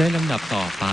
ในลำดับต่อไป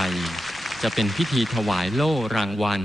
จะเป็นพิธีถวายโล่รางวัล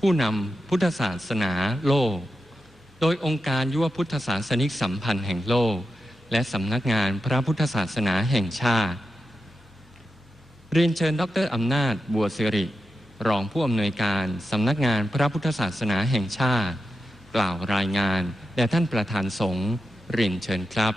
ผู้นำพุทธศาสนาโลก โดยองค์การยุวพุทธศาสนิกสัมพันธ์แห่งโลก และสำนักงานพระพุทธศาสนาแห่งชาติ เรียนเชิญดรอำนาจบัวสิริ รองผู้อำนวยการสำนักงานพระพุทธศาสนาแห่งชาติ กล่าวรายงานแด่ท่านประธานสงฆ์เรียนเชิญครับ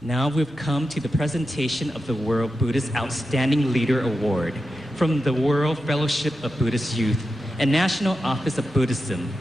Now we've come to the presentation of the World Buddhist Outstanding Leader Award from the World Fellowship of Buddhist Youth and National Office of Buddhism.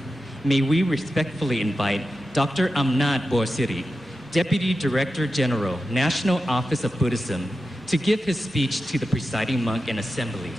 May we respectfully invite Dr. Amnat Borsiri, Deputy Director General, National Office of Buddhism, to give his speech to the presiding monk and assembly.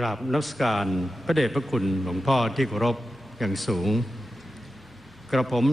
กราบนมัสการพระเดชพระคุณหลวงพ่อที่เคารพอย่างสูง กระผม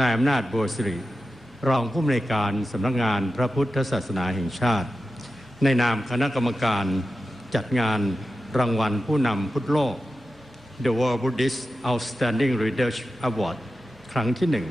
นายอำนาจบัวสิริ รองผู้อำนวยการสำนักงานพระพุทธศาสนาแห่งชาติ ในนามคณะกรรมการจัดงานรางวัลผู้นำพุทธโลก The World Buddhist Outstanding Leadership Award ครั้งที่หนึ่ง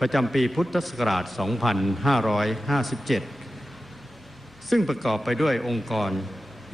ประจำปีพุทธศักราช 2557 ซึ่งประกอบไปด้วยองค์กร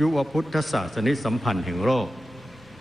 ยุวพุทธศาสนิสัมพันธ์แห่งโลก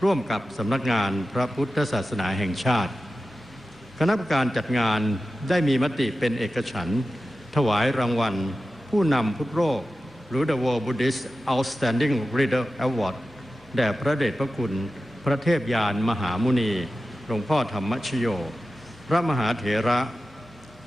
ร่วมกับสำนักงานพระพุทธศาสนาแห่งชาติ คณะกรรมการจัดงานได้มีมติเป็นเอกฉันท์ถวายรางวัล ผู้นำพุทธโลกหรือ The World Buddhist Outstanding Leader Award แด่พระเดชพระคุณ พระเทพยานมหามุนีหลวงพ่อธรรมชโย พระมหาเถระ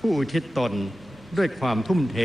ผู้อุทิศตนด้วยความทุ่มเท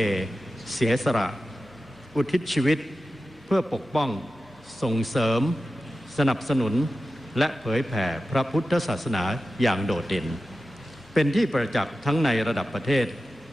เสียสละ อุทิศชีวิต เพื่อปกป้องส่งเสริม สนับสนุน และเผยแผ่พระพุทธศาสนาอย่างโดดเด่น เป็นที่ประจักษ์ทั้งในระดับประเทศ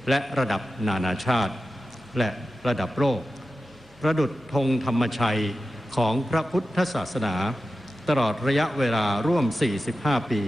และระดับนานาชาติ และระดับโลกประดุจธงธรรมชัยของพระพุทธศาสนา ตลอดระยะเวลาร่วม 45 ปี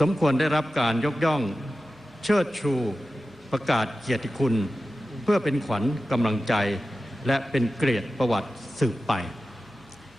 สมควรได้รับการยกย่อง เชิดชู ประกาศเกียรติคุณ เพื่อเป็นขวัญกำลังใจ และเป็นเกลียดประวัติสืบไป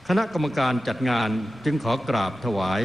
คณะกรรมการจัดงานจึงขอกราบถวาย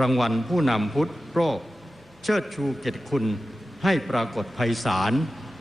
รางวัลผู้นำพุทธโลกเชิดชูเกียรติคุณให้ปรากฏไพศาล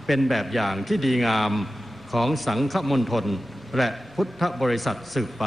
เป็นแบบอย่างที่ดีงามของสังฆมณฑลและพุทธบริษัทสืบไป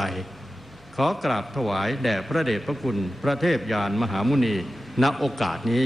ขอกราบถวายแด่พระเดชพระคุณพระเทพยานมหามุนีณโอกาสนี้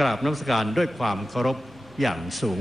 กราบนมัสการด้วยความเคารพอย่างสูง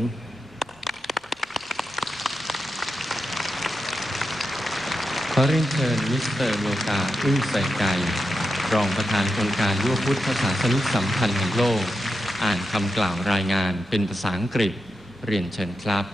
อเรียนเชิญมิสเตอร์โลกาอึ้งใส่ไก่รองประธานโครงการยุวพุทธศาสนิกสัมพันธ์แห่งโลก อ่านคำกล่าวรายงานเป็นภาษาอังกฤษ เรียนเชิญครับ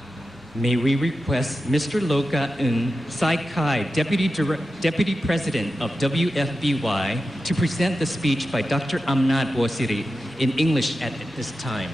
May we request Mr. Loka Ng Sai Kai, Deputy, Dir- Deputy President of WFBY, to present the speech by Dr. Amnat Borsiri in English at this time.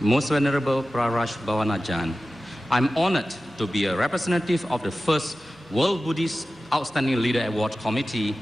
Most Venerable Prarash Bhavanajan, I'm honored to be a representative of the first World Buddhist Outstanding Leader Award Committee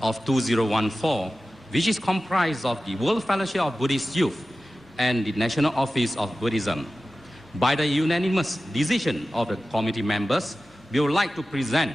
of 2014, which is comprised of the World Fellowship of Buddhist Youth and the National Office of Buddhism. By the unanimous decision of the committee members, we would like to present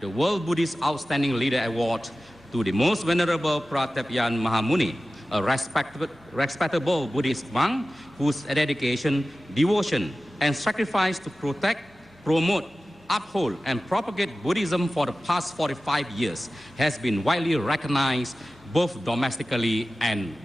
the World Buddhist Outstanding Leader Award to the Most Venerable Pratapyan Mahamuni, a respectable, respectable Buddhist monk whose dedication, devotion, and sacrifice to protect, promote, uphold, and propagate Buddhism for the past 45 years has been widely recognized both domestically and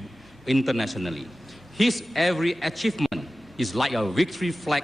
internationally. His every achievement is like a victory flag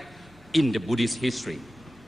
in the Buddhist history.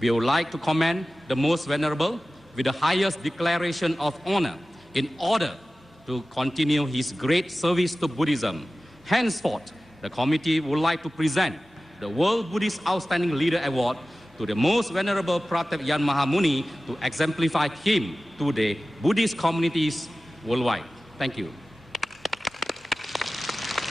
We would like to commend the most venerable with the highest declaration of honor in order to continue his great service to Buddhism. Henceforth, the committee would like to present the World Buddhist Outstanding Leader Award to the most venerable Pratap Yan Mahamuni to exemplify him to the Buddhist communities worldwide. Thank you.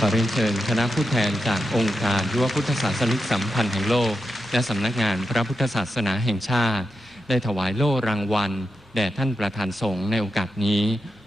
ขอเรียนเชิญคณะผู้แทนจากองค์การยุวพุทธศาสนิกสัมพันธ์แห่งโลก และสำนักงานพระพุทธศาสนาแห่งชาติ ได้ถวายโล่รางวัล แด่ท่านประธานสงฆ์ในโอกาสนี้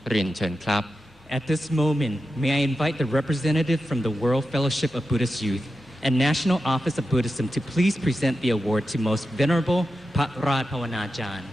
เรียนเชิญครับ At this moment, may I invite the representative from the World Fellowship of Buddhist Youth and National Office of Buddhism to please present the award to Most Venerable Patrad Pawanajan.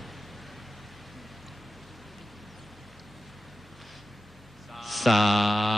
Sa.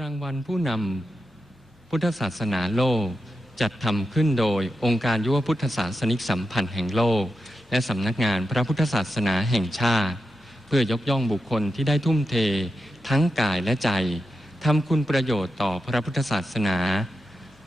รางวัลผู้นำพุทธศาสนาโลก จัดทำขึ้นโดยองค์การยุวพุทธศาสนิกสัมพันธ์แห่งโลก และสำนักงานพระพุทธศาสนาแห่งชาติ เพื่อยกย่องบุคคลที่ได้ทุ่มเท ทั้งกายและใจทำคุณประโยชน์ต่อพระพุทธศาสนา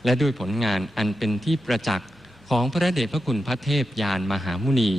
และด้วยผลงานอันเป็นที่ประจักษ์ของพระเดชพระคุณพระเทพยานมหามุนี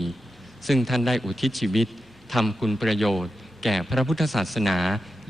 ซึ่งท่านได้อุทิศชีวิตทำคุณประโยชน์ แก่พระพุทธศาสนา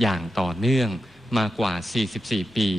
อย่างต่อเนื่อง มากว่า 44 ปี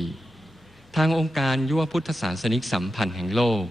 ทางองค์การยุวพุทธศาสนิกสัมพันธ์แห่งโลก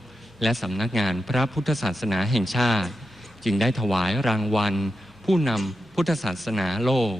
และสำนักงานพระพุทธศาสนาแห่งชาติ จึงได้ถวายรางวัล ผู้นำพุทธศาสนาโลก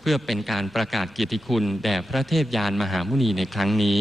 เพื่อเป็นการประกาศเกียรติคุณแด่พระเทพยานมหามุนีในครั้งนี้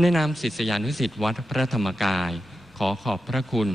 ในนามศิษยานุสิษย์วัดพระธรรมกาย ขอขอบพระคุณ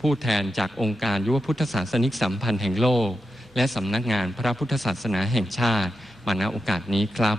ผู้แทนจากองค์การยุวพุทธศาสนิกสัมพันธ์แห่งโลก และสำนักงานพระพุทธศาสนาแห่งชาติ มาณโอกาสนี้ครับ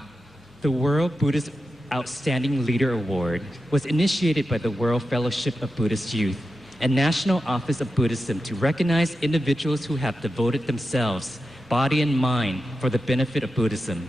The World Buddhist Outstanding Leader Award was initiated by the World Fellowship of Buddhist Youth and National Office of Buddhism to recognize individuals who have devoted themselves, body and mind, for the benefit of Buddhism.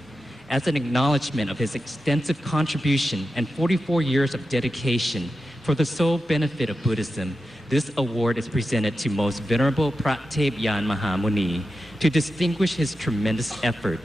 As an acknowledgement of his extensive contribution and 44 years of dedication for the sole benefit of Buddhism, this award is presented to Most Venerable Pratap Yan Mahamuni to distinguish his tremendous effort.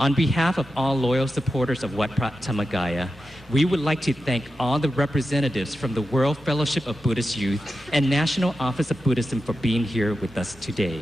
On behalf of all loyal supporters of Wat Prat Tamagaya, we would like to thank all the representatives from the World Fellowship of Buddhist Youth and National Office of Buddhism for being here with us today.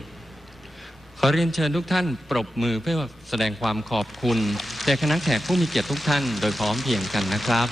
ขอเรียนเชิญทุกท่านปรบมือเพื่อแสดงความขอบคุณแด่คณะแขกผู้มีเกียรติทุกท่านโดยพร้อมเพรียงกันนะครับ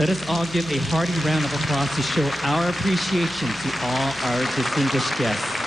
Let us all give a hearty round of applause to show our appreciation to all our distinguished guests.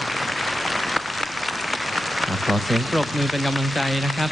ขอเสียงปรบมือเป็นกำลังใจนะครับ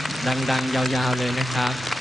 ดัง ๆ ยาว ๆ เลยนะครับ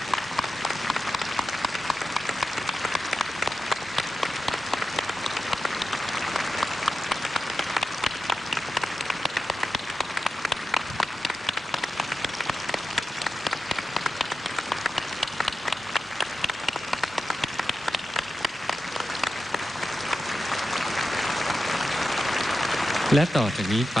และต่อจากนี้ไป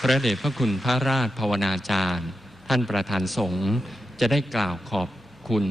พระเดชพระคุณพระราชภาวนาจารย์ ท่านประธานสงฆ์จะได้กล่าวขอบคุณ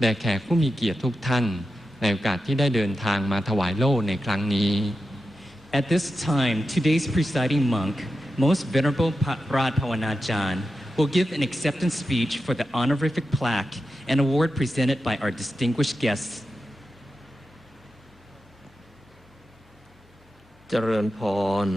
แด่แขกผู้มีเกียรติทุกท่าน ในโอกาสที่ได้เดินทางมาถวายโล่ในครั้งนี้ At this time, today's presiding monk, Most Venerable Pa- Rad Pawanajan, will give an acceptance speech for the honorific plaque and award presented by our distinguished guests. เจริญพร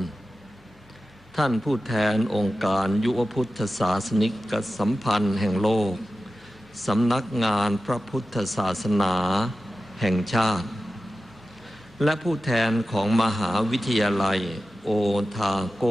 ท่านผู้แทนองค์การยุวพุทธศาสนิกสัมพันธ์แห่งโลก สำนักงานพระพุทธศาสนาแห่งชาติ และผู้แทนของมหาวิทยาลัยโอทาโก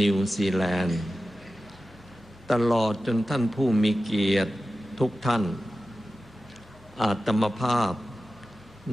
นิวซีแลนด์ ตลอดจนท่านผู้มีเกียรติทุกท่าน อาตมภาพ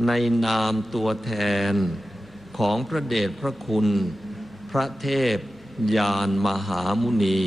ในนามตัวแทนของพระเดชพระคุณ พระเทพ ยานมหามุนี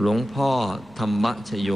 หลวงพ่อธรรมชโย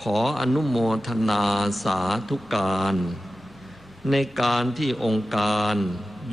ขออนุโมทนาสาธุการ ในการที่องค์การ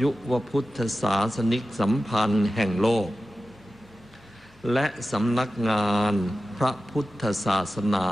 ยุวพุทธศาสนิกสัมพันธ์แห่งโลก และสำนักงานพระพุทธศาสนา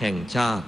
แห่งชาติ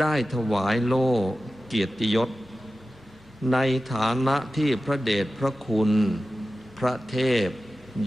ได้ถวายโล่เกียรติยศ ในฐานะที่พระเดชพระคุณ พระเทพ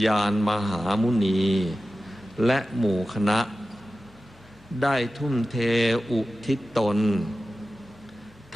ยานมหามุนี และหมู่คณะ ได้ทุ่มเทอุทิศตน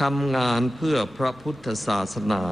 ทำงานเพื่อพระพุทธศาสนา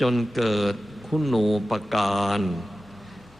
จนเกิดคุณูปการ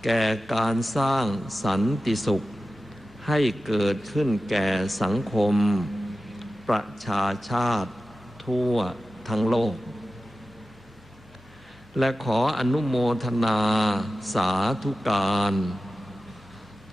แก่การสร้างสันติสุข ให้เกิดขึ้นแก่สังคม ประชาชาติทั่ว ทั้งโลก และขออนุโมทนาสาธุการ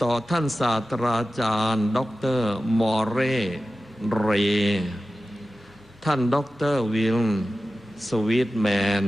ต่อท่านศาสตราจารย์ด็อกเตอร์มอเรเร ท่านด็อกเตอร์วิลสวีทแมน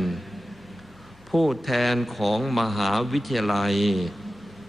ผู้แทนของมหาวิทยาลัย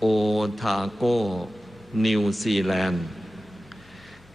โอทาโก นิวซีแลนด์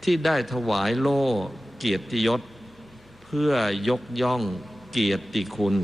ที่ได้ถวายโล่เกียรติยศ พื่อยกย่องเกียรติคุณ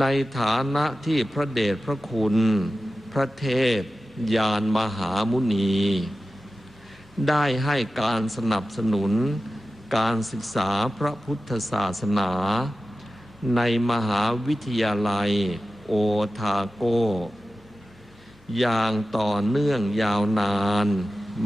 ในฐานะที่พระเดชพระคุณ พระเทพยานมหามุนี ได้ให้การสนับสนุนการศึกษาพระพุทธศาสนา ในมหาวิทยาลัยโอทาโก อย่างต่อเนื่องยาวนาน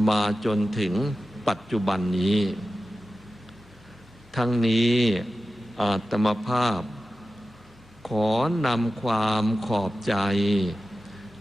มาจนถึงปัจจุบันนี้ ทั้งนี้อาตมภาพ ขอนำความขอบใจ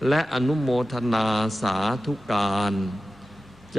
และอนุโมทนาสาธุการ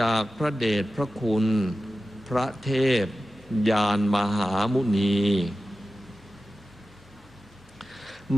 จากพระเดชพระคุณ พระเทพยานมหามุนี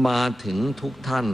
มาถึงทุกท่าน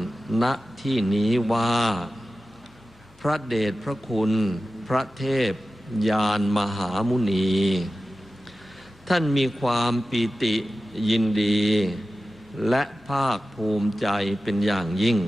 ณที่นี้ว่า พระเดชพระคุณ พระเทพยานมหามุนี ท่านมีความปีติยินดี และภาคภูมิใจเป็นอย่างยิ่ง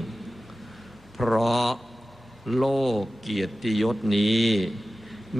เพราะโลกเกียรติยศนี้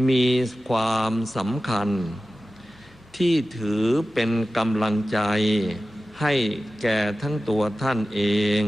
มีความสำคัญ ที่ถือเป็นกำลังใจ ให้แก่ทั้งตัวท่านเอง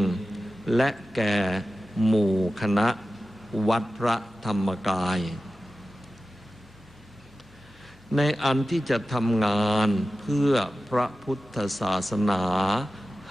และแก่หมู่คณะวัดพระธรรมกาย ในอันที่จะทำงานเพื่อพระพุทธศาสนา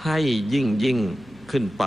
ให้ยิ่งยิ่งขึ้นไป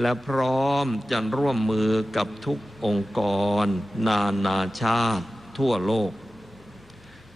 และพร้อมจะร่วมมือกับทุกองค์กร นานาชาติทั่วโลก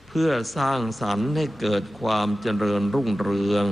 เพื่อสร้างสรรค์ให้เกิดความเจริญรุ่งเรือง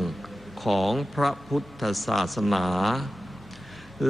ของพระพุทธศาสนา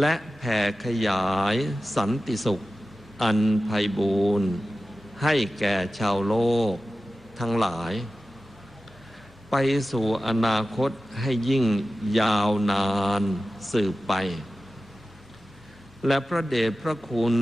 และแผ่ขยายสันติสุขอันไพบูรณ์ ให้แก่ชาวโลกทั้งหลาย ไปสู่อนาคตให้ยิ่งยาวนานสืบไป และพระเดชพระคุณ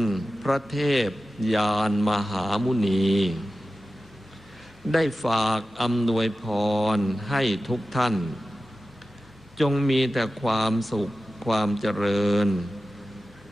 พระเทพยานมหามุนี ได้ฝากอำนวยพรให้ทุกท่าน จงมีแต่ความสุขความเจริญ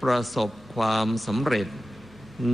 ประสบความสำเร็จ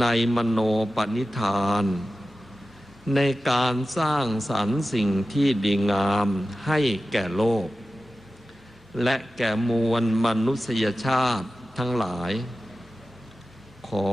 ในมโนปณิธาน ในการสร้างสรรค์สิ่งที่ดีงามให้แก่โลก และแก่มวลมนุษยชาติทั้งหลาย ขอ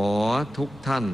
ทุกท่าน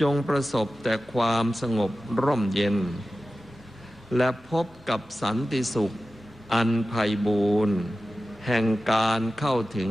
จงประสบแต่ความสงบร่มเย็น และพบกับสันติสุขอันไพบูรณ์แห่งการเข้าถึง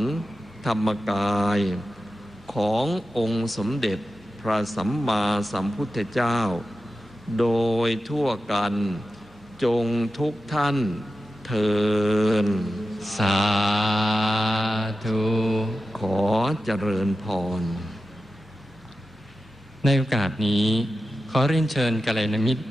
ธรรมกาย ขององค์สมเด็จพระสัมมาสัมพุทธเจ้า โดยทั่วกันจงทุกท่านเทินสาธุ ขอเจริญพร ในโอกาสนี้ ขอเรียนเชิญกัลยาณมิตร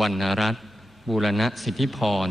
วรรณรัตน์บูรณะสิทธิพร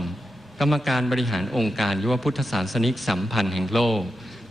กรรมการบริหารองค์การยุวพุทธศาสนิกสัมพันธ์แห่งโลก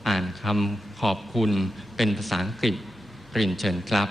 อ่านคำ ขอบคุณเป็นภาษาอังกฤษเรียนเชิญครับ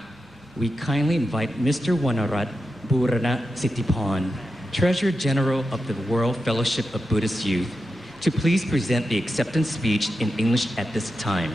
We kindly invite Mr. Wanarat Burana Sitipon, Treasurer General of the World Fellowship of Buddhist Youth, to please present the acceptance speech in English at this time.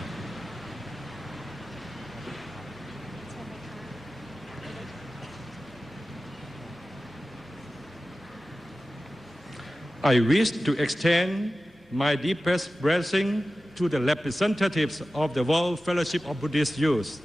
I wish to extend my deepest blessing to the representatives of the World Fellowship of Buddhist Youth,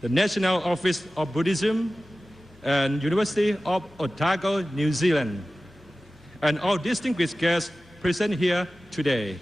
the National Office of Buddhism, and University of Otago, New Zealand, and all distinguished guests present here today.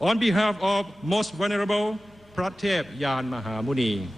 On behalf of Most Venerable Pratep Yan Mahamuni,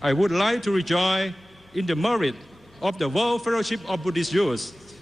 I would like to rejoice in the merit of the World Fellowship of Buddhist Youth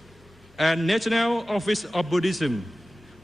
and National Office of Buddhism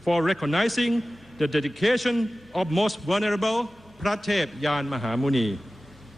for recognizing the dedication of Most Venerable Pratep Yan Mahamuni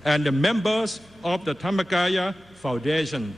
and the members of the Dhammakaya Foundation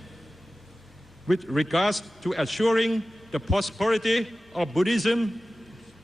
with regards to assuring the prosperity of Buddhism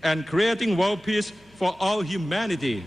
and creating world peace for all humanity,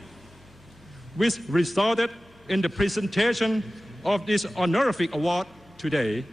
which resulted in the presentation of this honorific award today.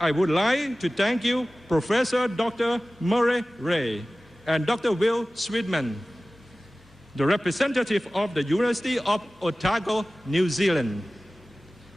I would like to thank you, Professor Dr. Murray Ray and Dr. Will Sweetman, the representative of the University of Otago, New Zealand,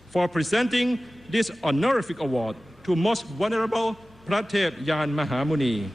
for presenting this honorific award to Most Venerable Pratep Yan Mahamuni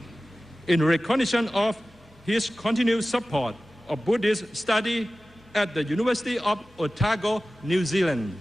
in recognition of his continued support of Buddhist study at the University of Otago, New Zealand.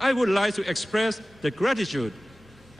I would like to express the gratitude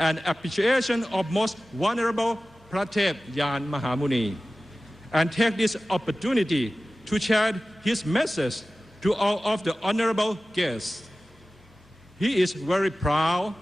and appreciation of most vulnerable Pratep Yan Mahamuni and take this opportunity to share his message to all of the honorable guests. He is very proud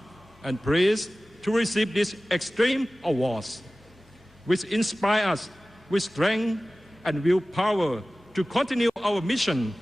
and pleased to receive these extreme awards, which inspire us with strength and willpower to continue our mission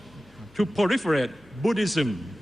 to proliferate Buddhism.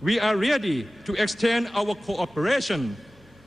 We are ready to extend our cooperation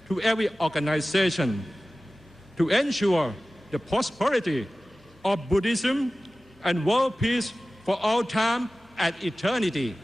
to every organization to ensure the prosperity of Buddhism and world peace for all time and eternity.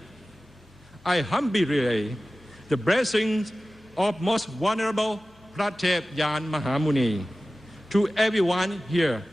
I humbly relay the blessings of most venerable Pratep Yan Mahamuni to everyone here.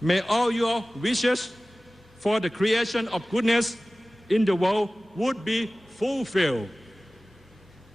May all your wishes for the creation of goodness in the world would be fulfilled.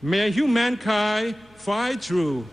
May humankind find true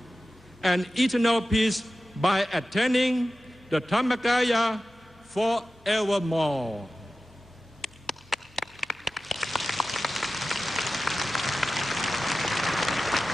and eternal peace by attaining the Dhammakaya forevermore.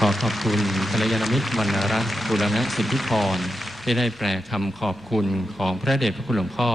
ขอขอบคุณกัลยาณมิตรวรรณรัตน์บุรณะสิทธิพรที่ได้แปลคำขอบคุณของพระเดชพระคุณหลวงพ่อ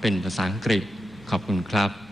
เป็นภาษาอังกฤษขอบคุณครับ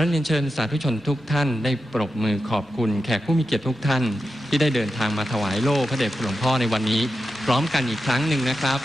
ขอเรียนเชิญสาธุชนทุกท่านได้ปรบมือขอบคุณแขกผู้มีเกียรติทุกท่าน ที่ได้เดินทางมาถวายโล่พระเดชหลวงพ่อในวันนี้ พร้อมกันอีกครั้งหนึ่งนะครับ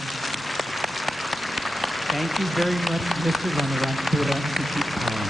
Thank you very much, Mr. Ranarat Pura Sitipan,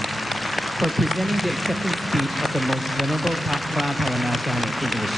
for presenting the acceptance speech of the most venerable Thakra Pawanajan in English.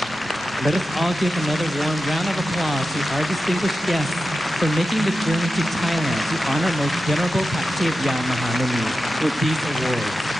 Let us all give another warm round of applause to our distinguished guests for making the journey to Thailand to honor most venerable Paktip Yan Mahamuni with these awards.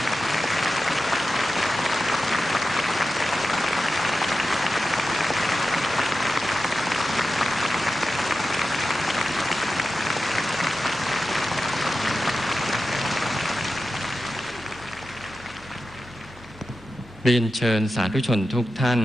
เรียนเชิญสาธุชนทุกท่าน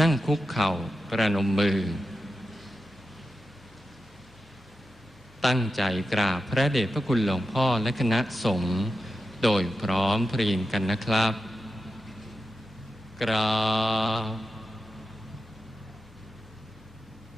นั่งคุกเข่าประนมมือ ตั้งใจกราบพระเดชพระคุณหลวงพ่อและคณะสงฆ์โดยพร้อมเพรียงกันนะครับ กราบ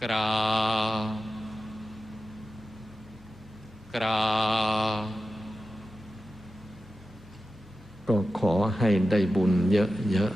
กราบกราบ ก็ขอให้ได้บุญเยอะ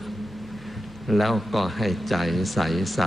ๆ แล้วก็ให้ใจใส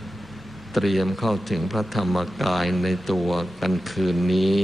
ๆ เตรียมเข้าถึงพระธรรมกายในตัวกันคืนนี้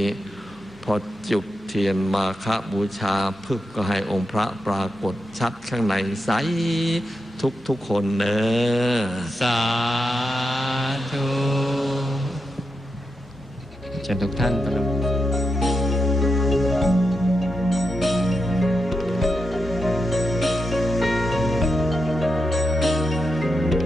พอจุดเทียนมาคบูชาพึบก็ให้องค์พระปรากฏชัดข้างในใสทุกทุกๆคนเนอะสาธุเชิญทุกท่านประนม